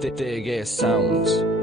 DG Sounds.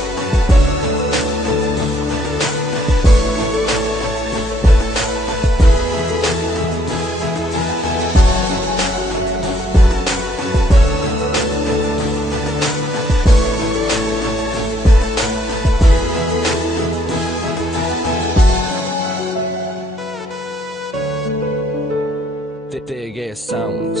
dig ass sounds.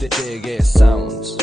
Dig ass sounds.